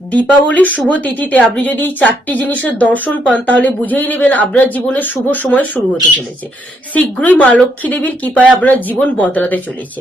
দীপাবলির শুভ তিথিতে আপনি যদি এই চারটি জিনিসের দর্শন পান, তাহলে বুঝেই নেবেন আপনার জীবনের শুভ সময় শুরু হতে চলেছে। শীঘ্রই মা লক্ষ্মী দেবীর কৃপায় আপনার জীবন বদলাতে চলেছে।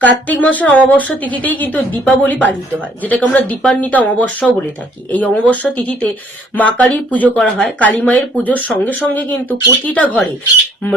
কার্তিক মাসের অমাবস্যা তিথিতেই কিন্তু দীপাবলি পালিত হয়, যেটাকে আমরা দীপান্বিত অমাবস্যাও বলে থাকি। এই অমাবস্যা তিথিতে মা কালীর পুজো করা হয়, কালী মায়ের পুজোর সঙ্গে সঙ্গে কিন্তু প্রতিটা ঘরে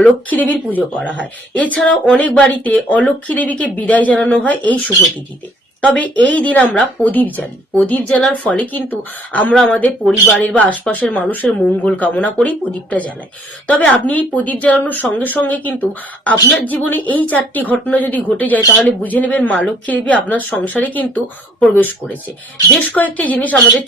লক্ষ্মী দেবীর পুজো করা হয়। এছাড়াও অনেক বাড়িতে অলক্ষ্মী দেবীকে বিদায় জানানো হয় এই শুভ তিথিতে। তবে এই দিন আমরা প্রদীপ জ্বালি। প্রদীপ জ্বালার ফলে কিন্তু আমরা আমাদের পরিবারের বা আশপাশের মানুষের মঙ্গল কামনা করেই প্রদীপটা জ্বালাই। তবে আপনি এই প্রদীপ জ্বালানোর সঙ্গে সঙ্গে কিন্তু আপনার জীবনে এই চারটি ঘটনা যদি ঘটে যায়, তাহলে বুঝে নেবেন মা লক্ষ্মী দেবী আপনার সংসারে কিন্তু প্রবেশ করেছে। বেশ কয়েকটি জিনিস আমাদের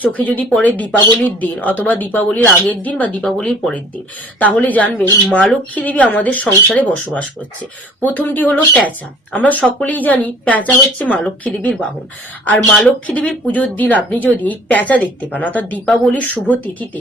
চোখে যদি পড়ে দীপাবলির দিন অথবা দীপাবলির আগের দিন বা দীপাবলির পরের দিন, তাহলে জানবেন মা লক্ষ্মী দেবী আমাদের সংসারে বসবাস করছে। প্রথমটি হলো প্যাঁচা। আমরা সকলেই জানি প্যাঁচা হচ্ছে মা লক্ষ্মী দেবীর বাহন। আর মা লক্ষ্মী দেবীর পুজোর দিন আপনি যদি প্যাঁচা দেখতে পান, অর্থাৎ দীপাবলির শুভ তিথিতে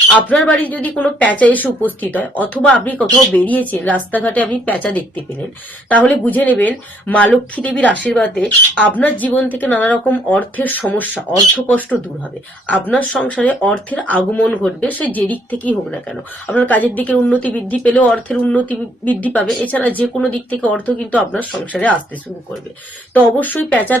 আপনার বাড়ি যদি কোনো প্যাঁচা এসে উপস্থিত হয়, অথবা আপনি কোথাও বেরিয়েছেন, রাস্তাঘাটে আপনি প্যাঁচা দেখতে পেলেন, তাহলে বুঝে নেবেন মা লক্ষ্মী দেবীর আশীর্বাদে আপনার জীবন থেকে নানা রকম অর্থের সমস্যা, অর্থ কষ্ট দূর হবে। আপনার সংসারে অর্থের আগমন ঘটবে, সে যে দিক থেকেই হোক না কেন। আপনার কাজের দিকের উন্নতি বৃদ্ধি পেলেও অর্থের উন্নতি বৃদ্ধি পাবে। এছাড়া যে কোনো দিক থেকে অর্থ কিন্তু আপনার সংসারে আসতে শুরু করবে। তো অবশ্যই প্যাঁচার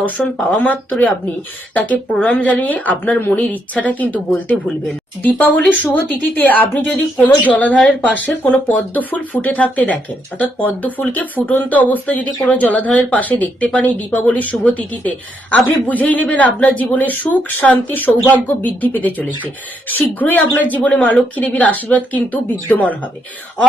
দর্শন পাওয়া মাত্রই আপনি তাকে প্রণাম জানিয়ে আপনার মনের ইচ্ছাটা কিন্তু বলতে ভুলবেন। দীপাবলির শুভ তিথিতে আপনি যদি কোনো জলাধারের পাশে কোনো পদ্ম ফুল ফুটে থাকতে দেখেন, অর্থাৎ পদ্ম ফুলকে ফুটন্ত অবস্থায় যদি কোনো জলাধারের পাশে দেখতে পান এই দীপাবলির শুভ তিথিতে, আপনি বুঝেই নেবেন আপনার জীবনে সুখ, শান্তি, সৌভাগ্য বৃদ্ধি পেতে চলেছে। শীঘ্রই আপনার জীবনে মা লক্ষ্মী দেবীর আশীর্বাদ কিন্তু বিদ্যমান হবে।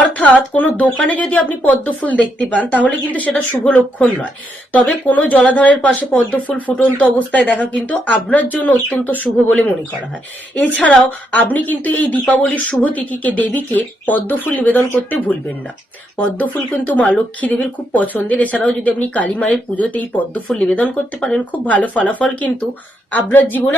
অর্থাৎ কোনো দোকানে যদি আপনি পদ্ম ফুল দেখতে পান, তাহলে কিন্তু সেটা শুভ লক্ষণ নয়। তবে কোনো জলাধারের পাশে পদ্ম ফুল ফুটন্ত অবস্থায় দেখা কিন্তু আপনার জন্য অত্যন্ত শুভ বলে মনে করা হয়। এছাড়াও আপনি কিন্তু এই দীপাবলির শুভ তিথিকে দেবীকে পদ্মফুল নিবেদন করতে ভুলবেন না। পদ্মফুল কিন্তু মা লক্ষ্মী দেবীর খুব পছন্দের। এছাড়াও যদি আপনি কালী মায়ের পুজোতে এই পদ্মফুল নিবেদন করতে পারেন, খুব ভালো ফলাফল কিন্তু আপনার জীবনে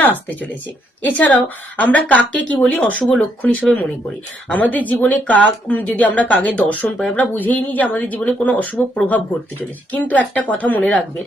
আসতে চলেছে। এছাড়াও আমরা কাককে কি বলি? অশুভ লক্ষণ হিসেবে মনে করি। আমাদের জীবনে কাক যদি আমরা কাকের দর্শন পাই, আমরা বুঝেই নিই যে আমাদের জীবনে কোনো অশুভ প্রভাব ঘটতে চলেছে। কিন্তু একটা কথা মনে রাখবেন,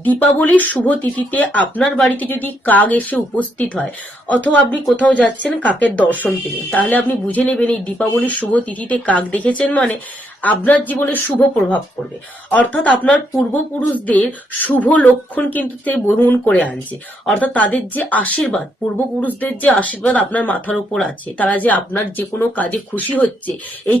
দীপাবলির শুভ তিথিতে আপনার বাড়িতে যদি কাক এসে উপস্থিত হয়, অথবা আপনি কোথাও যাচ্ছেন কাকের দর্শন পেলেন তাহলে আপনি বুঝে নেবেন এই দীপাবলির শুভ তিথিতে কাক দেখেছেন মানে আপনার জীবনে শুভ প্রভাব পড়বে। অর্থাৎ আপনার পূর্বপুরুষদের শুভ লক্ষণ কিন্তু সে বহন করে আনছে। অর্থাৎ তাদের যে আশীর্বাদ, পূর্বপুরুষদের যে আশীর্বাদ আপনার মাথার উপর আছে, তারা যে আপনার যে কোনো কাজে খুশি হচ্ছে, এই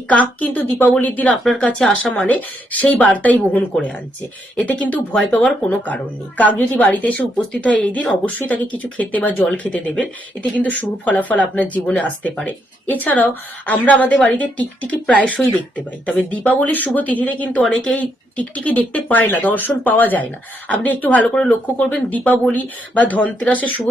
কাক কিন্তু দীপাবলির দিন আপনার কাছে আসা মানে সেই বার্তাই বহন করে আনছে। এতে কিন্তু ভয় পাওয়ার কোনো কারণ নেই। কাক যদি বাড়িতে এসে উপস্থিত হয় এই দিন, অবশ্যই তাকে কিছু খেতে বা জল খেতে দেবেন। এতে কিন্তু শুভ ফলাফল আপনার জীবনে আসতে পারে। এছাড়াও আমরা আমাদের বাড়িতে টিকটিকি প্রায়শই দেখতে পাই। তবে দীপাবলির শুভ তিথিতে কিন্তু অনেকেই টিকটিকি দেখতে পায় না, দর্শন পাওয়া যায় না। আপনি একটু ভালো করে লক্ষ্য করবেন, দীপাবলি বা ধনতেরাসের শুভ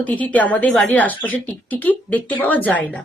তিথিতে আমাদের বাড়ির আশপাশে টিকটিকি দেখতে পাওয়া যায় না।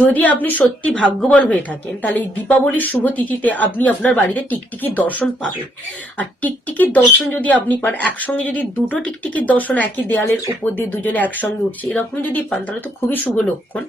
যদি আপনি সত্যি ভাগ্যবান হয়ে থাকেন, তাহলে এই দীপাবলির শুভ তিথিতে আপনি আপনার বাড়িতে টিকটিকির দর্শন পাবেন। আর টিকটিকির দর্শন যদি আপনি পান, একসঙ্গে যদি দুটো টিকটিকির দর্শন একই দেয়ালের উপর দিয়ে দুজনে একসঙ্গে উঠছে, এরকম যদি পান, তাহলে তো খুবই শুভ লক্ষণ।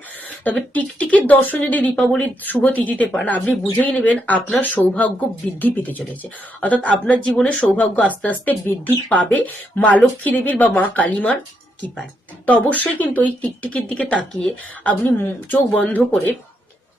তবে টিকটিকির দর্শন যদি দীপাবলির শুভ তিথিতে পান, আপনি বুঝেই নেবেন আপনার সৌভাগ্য বৃদ্ধি পেতে চলেছে। অর্থাৎ আপনার জীবনে সৌভাগ্য আস্তে আস্তে বৃদ্ধি পাবে। মা লক্ষ্মী দেবীর বা মা কালীমার কৃপায় তো অবশ্যই কিন্তু ওই টিকটিকির দিকে তাকিয়ে আপনি চোখ বন্ধ করে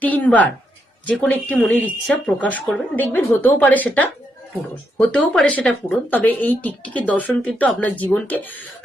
তিনবার যে কোনো একটি মনের ইচ্ছা প্রকাশ করবেন। দেখবেন হতেও পারে সেটা পূরণ হতেও পারে সেটা পূরণ তবে এই টিকটিকির দর্শন কিন্তু আপনার জীবনকে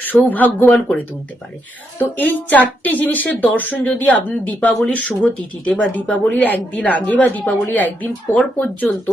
সৌভাগ্যবান করে তুলতে পারে। তো এই চারটি জিনিসের দর্শন যদি আপনি দীপাবলির শুভ তিথিতে বা দীপাবলির একদিন আগে বা দীপাবলির একদিন পর পর্যন্ত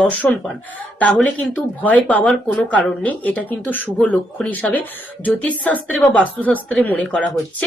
দর্শন পান, তাহলে কিন্তু ভয় পাওয়ার কোনো কারণ নেই। এটা কিন্তু শুভ লক্ষণ হিসাবে জ্যোতিষশাস্ত্রে বা বাস্তুশাস্ত্রে মনে করা হচ্ছে,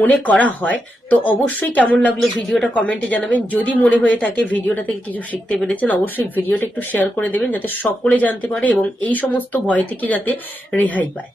মনে করা হয়। তো অবশ্যই কেমন লাগল ভিডিওটা কমেন্টে জানাবেন। যদি মনে হয়ে থাকে ভিডিওটা থেকে কিছু শিখতে পেরেছেন, অবশ্যই ভিডিওটা একটু শেয়ার করে দেবেন যাতে সকলে জানতে পারে এবং এই সমস্ত ভয় থেকে যাতে রেহাই পায়।